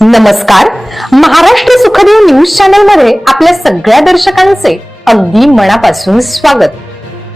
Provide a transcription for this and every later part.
नमस्कार. महाराष्ट्र सुखदेव न्यूज चॅनलमध्ये आपल्या सगळ्या दर्शकांचे अगदी मनापासून स्वागत.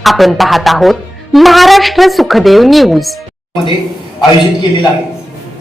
आपण पाहत आहोत महाराष्ट्र सुखदेव न्यूज. मध्ये आयोजित केलेला आहे.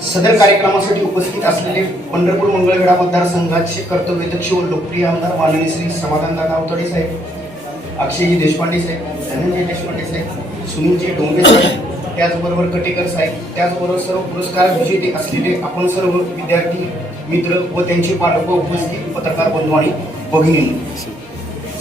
सदर कार्यक्रमासाठी उपस्थित असलेले पंढरपूर मंगळवेढा मतदारसंघाचे कर्तव्यदक्ष व लोकप्रिय आमदार माननीय श्री समाधानदा गावतडे साहेब अक्षयजी देशपांडे साहेब धनंजय देशपांडे साहेब सुनीलजी डोंगे साहेब त्याचबरोबर कटेकर साहेब त्याचबरोबर सर्व पुरस्कार विजेते असलेले आपण सर्व विद्यार्थी मित्र व त्यांचे पालक व उपस्थित पत्रकार बंधू आणि भगिनी.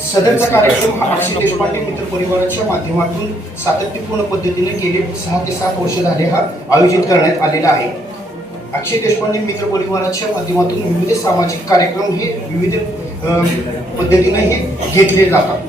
सदरचा कार्यक्रम हा अक्षय देशपांडे मित्र परिवाराच्या माध्यमातून सातत्यपूर्ण पद्धतीने गेले सहा ते सात वर्ष झाले हा आयोजित करण्यात आलेला आहे. अक्षय देशपांडे मित्र परिवाराच्या माध्यमातून विविध सामाजिक कार्यक्रम हे विविध पद्धतीने हे घेतले जातात.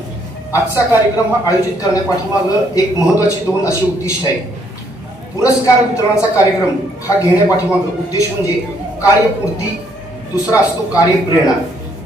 आजचा कार्यक्रम हा आयोजित करण्यापाठीमागं एक महत्वाची दोन अशी उद्दिष्ट आहे पुरस्कार वितरणाचा कार्यक्रम हा घेण्यापाठीमागं उद्देश म्हणजे कार्यपूर्ती दुसरा असतो कार्यप्रेरणा.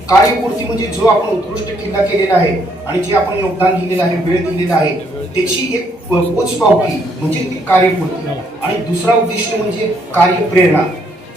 कार्यपूर्ती म्हणजे जो आपण उत्कृष्ट किल्ला केलेला आहे आणि जे आपण योगदान दिलेलं आहे वेळ दिलेला आहे त्याची एक पोचपावती म्हणजे ती कार्यपूर्ती. आणि दुसरा उद्दिष्ट म्हणजे कार्यप्रेरणा.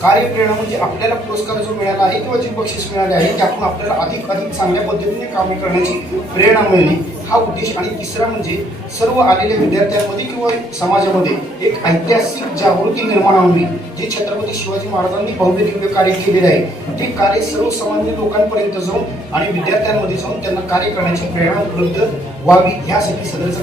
कार्यप्रेरणा म्हणजे आपल्याला पुरस्कार जो मिळाला आहे किंवा जे बक्षीस मिळाले आहे त्यातून आपल्याला अधिक अधिक चांगल्या पद्धतीने कामे करण्याची प्रेरणा मिळणे हा उद्देश. आणि तिसरा म्हणजे सर्व आलेल्या विद्यार्थ्यांमध्ये किंवा समाजामध्ये एक ऐतिहासिक जागृती निर्माण होणे जे छत्रपती शिवाजी महाराजांनी भव्य दिव्य कार्य केलेले आहे. ते कार्य सर्वसामान्य लोकांपर्यंत जाऊन आणि विद्यार्थ्यांमध्ये जाऊन त्यांना कार्य करण्याची प्रेरणा उपलब्ध व्हावी यासाठी सदरचा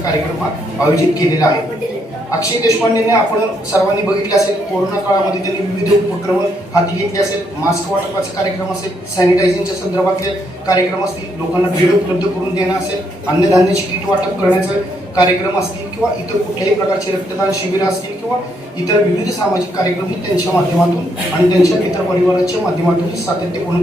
कार्यक्रम हा आयोजित केलेला आहे. अक्षय देशपांडेने आपण सर्वांनी बघितले असेल कोरोना काळामध्ये त्यांनी विविध उपक्रम हाती घेतले असेल मास्क वाटपाचा कार्यक्रम असेल सॅनिटायझिंगच्या संदर्भातले कार्यक्रम असतील लोकांना बेड उपलब्ध करून देणं असेल अन्नधान्याची किट वाटप करण्याचं कार्यक्रम असतील किंवा इतर कुठल्याही प्रकारचे रक्तदान शिबिरं असतील किंवा इतर विविध सामाजिक कार्यक्रम हे त्यांच्या माध्यमातून आणि त्यांच्या मित्र परिवाराच्या माध्यमातून सातत्यपूर्ण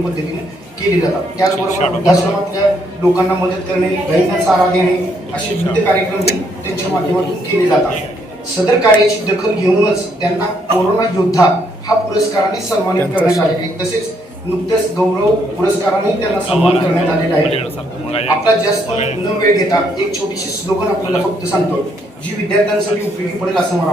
पद्धतीने केले जातात. त्याचबरोबर वृद्धाश्रमातल्या लोकांना मदत करणे गाईंना चारा देणे असे विविध कार्यक्रम हे त्यांच्या माध्यमातून केले जातात. सदर कार्याची दखल घेऊनच त्यांना कोरोना योद्धा हा पुरस्काराने सन्मानित करण्यात आले आहे. तसेच नुकत्याच गौरव पुरस्काराने त्यांना सन्मान. करण्यात आलेला आहे. आपला जास्त न वेळ घेता एक छोटीशी स्लोगन आपल्याला फक्त सांगतो जी विद्यार्थ्यांसाठी उपयोगी पडेल असं मला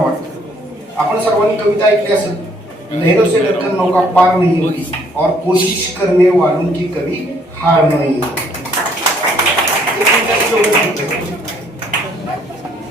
वाटतं. आपण सर्वांनी कविता ऐकली असेल. लहरों से डरकर नौका पार नहीं होती. और कोशिश करने वालों की कभी हार नहीं होती. सांगतो.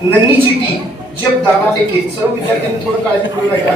नन्ही चिठी जब दाना लेके सर्व विद्यार्थ्यांनी थोडं काळजीपूर्वक ऐका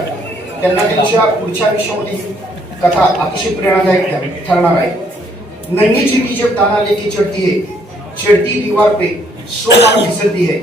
त्यांना त्यांच्या पुढच्या आयुष्यामध्ये कथा अतिशय प्रेरणादायक ठरणार आहे. नन्ही चिठी जब दाना लेके चढ़ती है, चढ़ती दीवार पे सौ बार फिसलती है.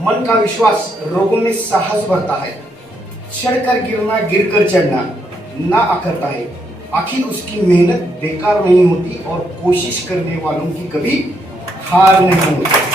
मन का विश्वास रोगों में साहस भरता है. चढ़कर गिरना, गिरकर चढ़ना ना अकरता है. आखिर उसकी मेहनत बेकार नहीं होती और कोशिश करने वालों की कभी हार नहीं होती।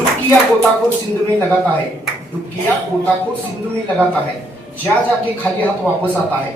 डुबकिया गोताखोर सिंधु में लगाता है। डुबकिया गोताखोर सिंधु में लगाता है। जा जाके खाली हाथ वापस आता है।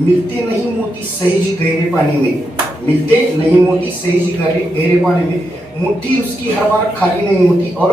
मिलते नहीं मोती सहज गहरे पानी में। मिलते नहीं मोती सहज गहरे गहरे पानी में। मुट्ठी उसकी हर बार खाली नहीं होती और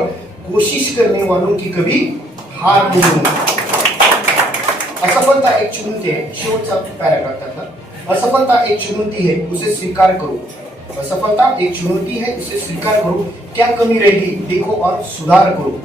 कोशिश करने वालों की कभी हार नहीं होती। असफलता एक चुनौती है। शेवटचा पॅराग्राफ त्यातला असफलता एक चुनौती है। उसे स्वीकार करो। असफलता एक चुनौती है इसे स्वीकार करो। क्या कमी रहेगी देखो और सुधार करो।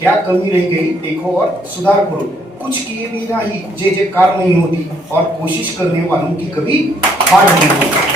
क्या कमी रह गई? देखो और सुधार करो। कुछ किए बिना ही जे जे कार नहीं होती और कोशिश करने वालों की कभी हार नहीं होती।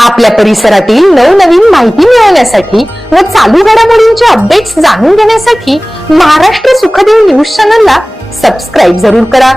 आपल्या परिसरातील नवनवीन माहिती मिळवण्यासाठी व चालू घडामोडींचे अपडेट्स जाणून घेण्यासाठी महाराष्ट्र सुखदेव न्यूज चॅनलला सबस्क्राईब जरूर करा.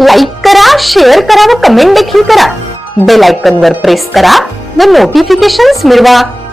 लाईक करा शेअर करा व कमेंट देखील करा. बेल आयकॉन वर प्रेस करा. व नोटिफिकेशन्स मिळवा